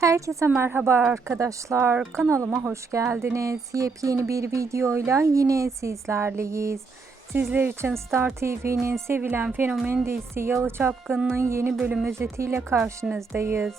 Herkese merhaba arkadaşlar. Kanalıma hoş geldiniz. Yepyeni bir videoyla yine sizlerleyiz. Sizler için Star TV'nin sevilen fenomen dizisi Yalı Çapkını'nın yeni bölüm özetiyle karşınızdayız.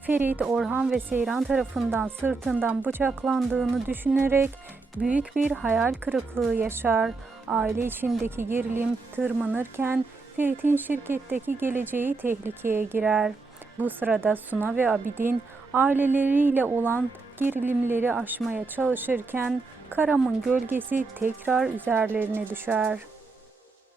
Ferit, Orhan ve Seyran tarafından sırtından bıçaklandığını düşünerek büyük bir hayal kırıklığı yaşar. Aile içindeki gerilim tırmanırken Ferit'in şirketteki geleceği tehlikeye girer. Bu sırada Suna ve Abidin aileleriyle olan gerilimleri aşmaya çalışırken Karam'ın gölgesi tekrar üzerlerine düşer.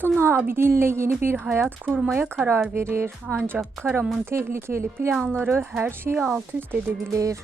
Suna Abidin'le yeni bir hayat kurmaya karar verir. Ancak Karam'ın tehlikeli planları her şeyi alt üst edebilir.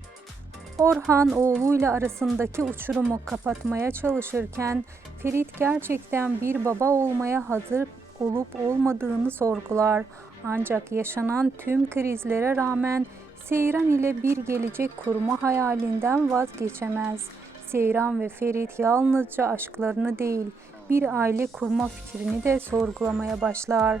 Orhan oğluyla arasındaki uçurumu kapatmaya çalışırken Ferit gerçekten bir baba olmaya hazır olup olmadığını sorgular. Ancak yaşanan tüm krizlere rağmen Seyran ile bir gelecek kurma hayalinden vazgeçemez. Seyran ve Ferit yalnızca aşklarını değil, bir aile kurma fikrini de sorgulamaya başlar.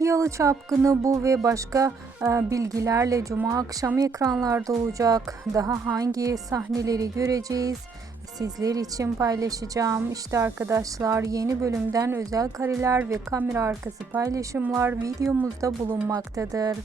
Yalı Çapkını bu ve başka e, bilgilerle Cuma akşamı ekranlarda olacak. Daha hangi sahneleri göreceğiz? Sizler için paylaşacağım. İşte arkadaşlar yeni bölümden özel kareler ve kamera arkası paylaşımlar videomuzda bulunmaktadır.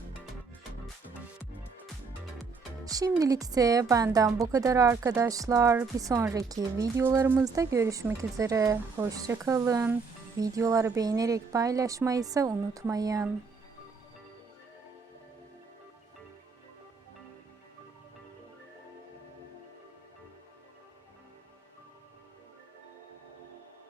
Şimdilik ise benden bu kadar arkadaşlar. Bir sonraki videolarımızda görüşmek üzere. Hoşçakalın. Videoları beğenerek paylaşmayı ise unutmayın.